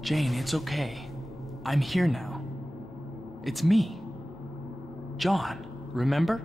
Jane, it's okay. I'm here now. It's me. John, remember?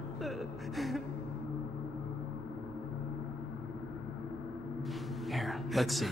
Here, let's see.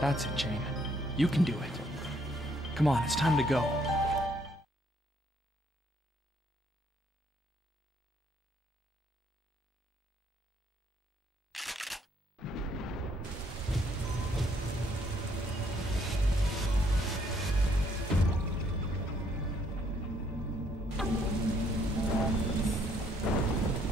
That's it, Jane. You can do it. Come on, it's time to go.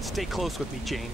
Stay close with me, Jane.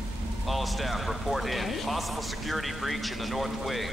All staff report in. Possible security breach in the north wing.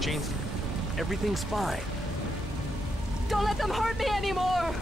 Jane's. Everything's fine. Don't let them hurt me anymore!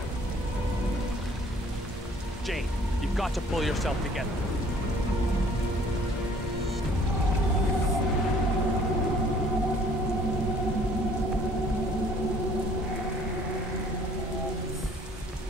Jane, you've got to pull yourself together.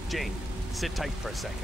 Jane, sit tight for a second.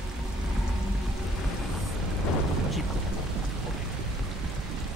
Keep. Okay.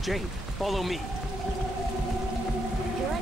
Jane, follow me.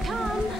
Come.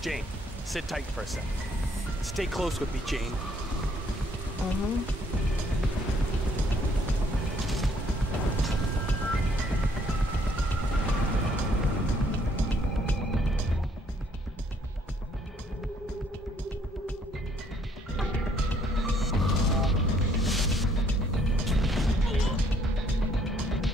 Jane, sit tight for a second. Stay close with me, Jane. I'm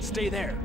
stay there.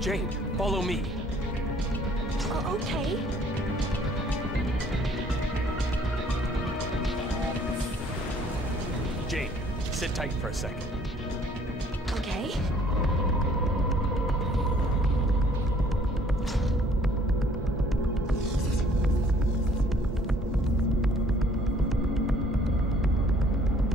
Jane, follow me.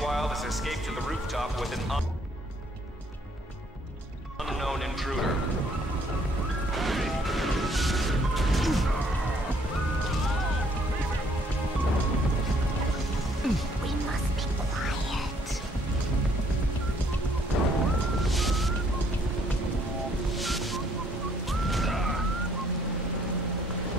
Wild has escaped to the rooftop with an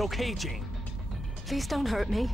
It's okay, Jane. Please don't hurt me.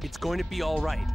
It's going to be all right.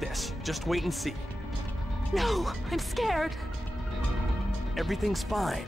This. Just wait and see. No, I'm scared. Everything's fine.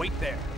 Wait there.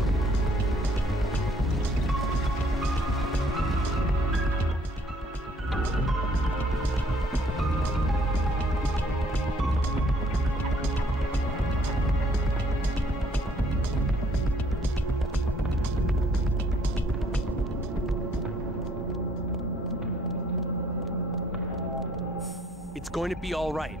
Going to be all right.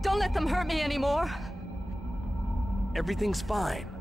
Don't let them hurt me anymore. Everything's fine.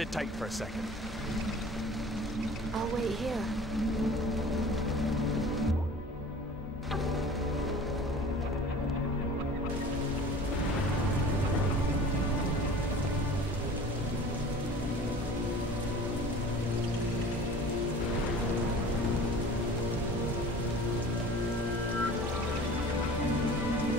Sit tight for a second.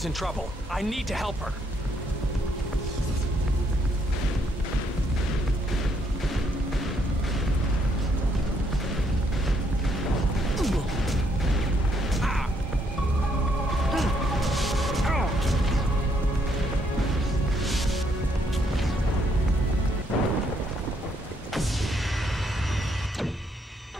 Jane's in trouble. I need to help her.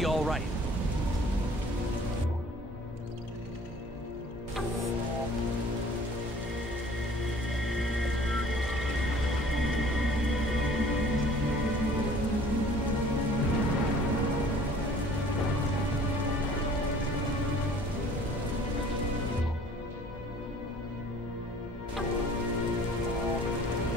Be all right.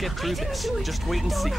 Get through this. Just wait and see.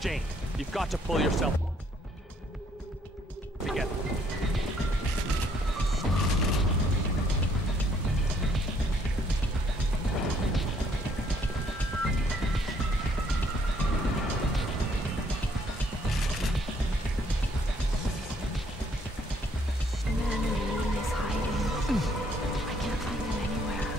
Jane, you've got to pull yourself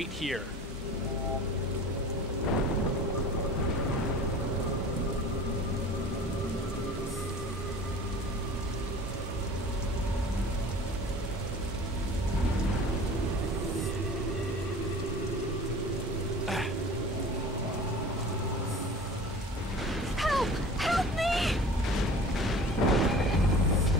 wait here.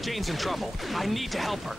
Jane's in trouble. I need to help her.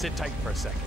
Sit tight for a second.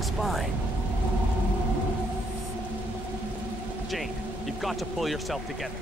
Fine. Jane, you've got to pull yourself together.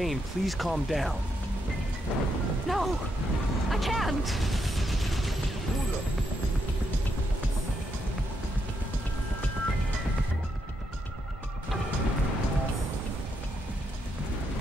Jane, please calm down. No, I can't.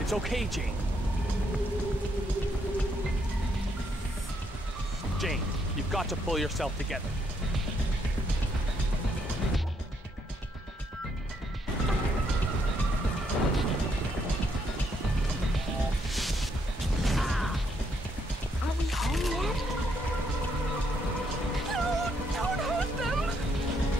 It's okay, Jane. Jane, you've got to pull yourself together.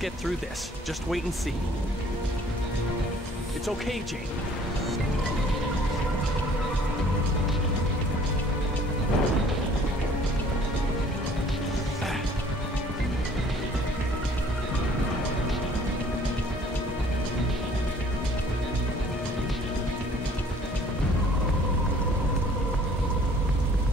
Get through this. Just wait and see. It's okay, Jane.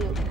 Ooh.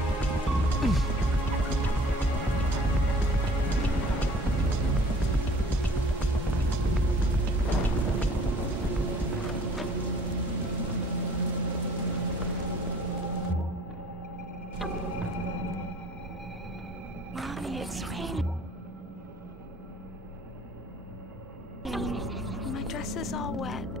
Dress is all wet.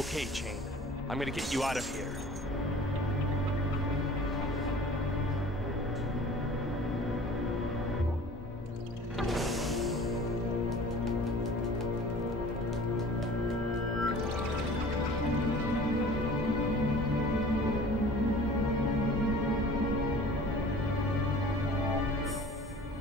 Okay, Jane. I'm gonna get you out of here.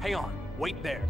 Hang on. Wait there.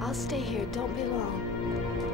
I'll stay here. Don't be long.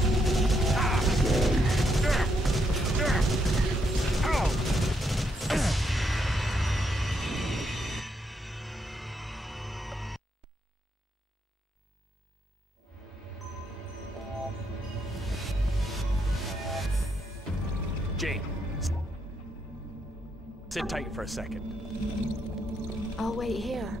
Sit tight for a second. I'll wait here.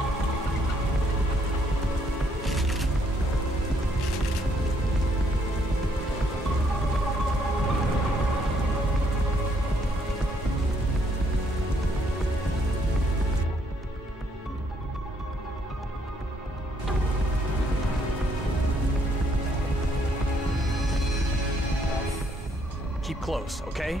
Keep close, okay?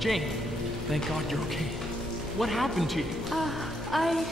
Jane, thank God you're okay. What happened to you? Uh, I.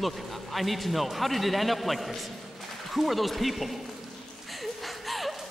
Look, I I need to know. How did it end up like this? Who are those people?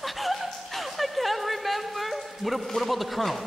I can't remember. What, what about the Colonel?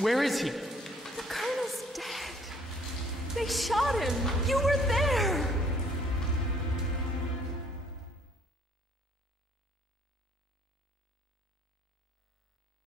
Where is he? The Colonel's dead. They shot him. You were there.